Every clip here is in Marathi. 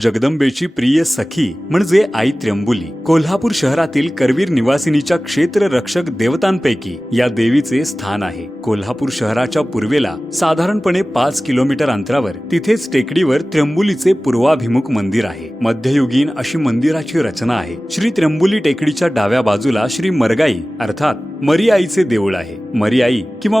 जगदंबेची प्रिय सखी म्हणजे आई त्र्यंबुली. कोल्हापूर शहरातील करवीर निवासिनीच्या क्षेत्र रक्षक देवतांपैकी या देवीचे स्थान आहे. कोल्हापूर शहराच्या पूर्वेला साधारणपणे पाच किलोमीटर अंतरावर तिथेच टेकडीवर त्र्यंबुलीचे पूर्वाभिमुख मंदिर आहे. मध्ययुगीन अशी मंदिराची रचना आहे. श्री त्र्यंबुली टेकडीच्या डाव्या बाजूला श्री मरगाई अर्थात मरियाईचे देऊळ आहे. मरियाई किंवा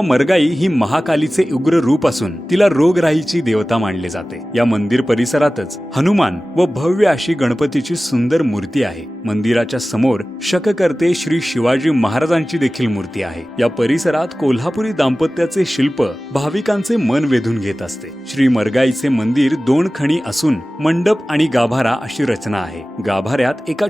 मरगाई ही महाकालीचे उग्र रूप असून तिला रोगराईची देवता मानले जाते. या मंदिर परिसरातच हनुमान व भव्य अशी गणपतीची सुंदर मूर्ती आहे. मंदिराच्या समोर शककर्ते श्री शिवाजी महाराजांची देखील मूर्ती आहे. या परिसरात कोल्हापुरी दाम्पत्याचे शिल्प भाविकांचे मन वेधून घेत असते. श्री मरगाईचे मंदिर दोन खणी असून मंडप आणि गाभारा अशी रचना आहे. गाभाऱ्यात एका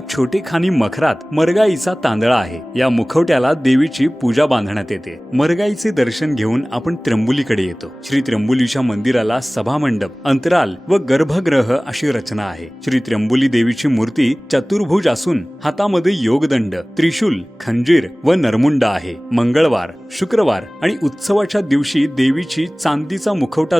छोटे खानी मखरात मरगाईचा तांदळा आहे. या मुखवट्याला देवी देवीची पूजा बांधण्यात येते. मरगाईचे दर्शन घेऊन आपण त्र्यंबुलीकडे येतो. श्री त्र्यंबुलीच्या मंदिराला सभामंडप अंतराल व गर्भग्रह अशी रचना आहे. श्री त्र्यंबुली देवीची मूर्ती चतुर्भुज असून हातामध्ये योगदंड त्रिशूल खंजीर व नरमुंड आहे. मंगळवार शुक्रवार आणि उत्सवाच्या दिवशी देवीची चांदीचा मुखवटा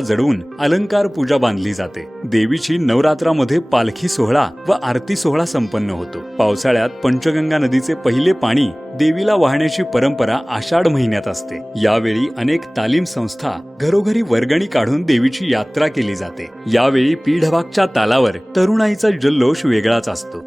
जडवून अलंकार पूजा बांधली जाते. देवीची नवरात्रामध्ये पालखी सोहळा व आरती सोहळा संपन्न होतो. पावसाळ्यात पंचगंगा नदीचे पहिले पाणी देवीला वाहण्याची परंपरा आषाढ महिन्यात असते. यावेळी अनेक तालीम संस्था घरोघरी वर्गणी काढून देवीची यात्रा केली जाते. यावेळी पीढभागच्या तालावर तरुणाईचा जल्लोष वेगळाच असतो.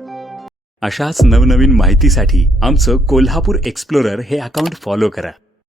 अशाच नवनवीन माहितीसाठी आमचं कोल्हापूर एक्सप्लोरर हे अकाउंट फॉलो करा.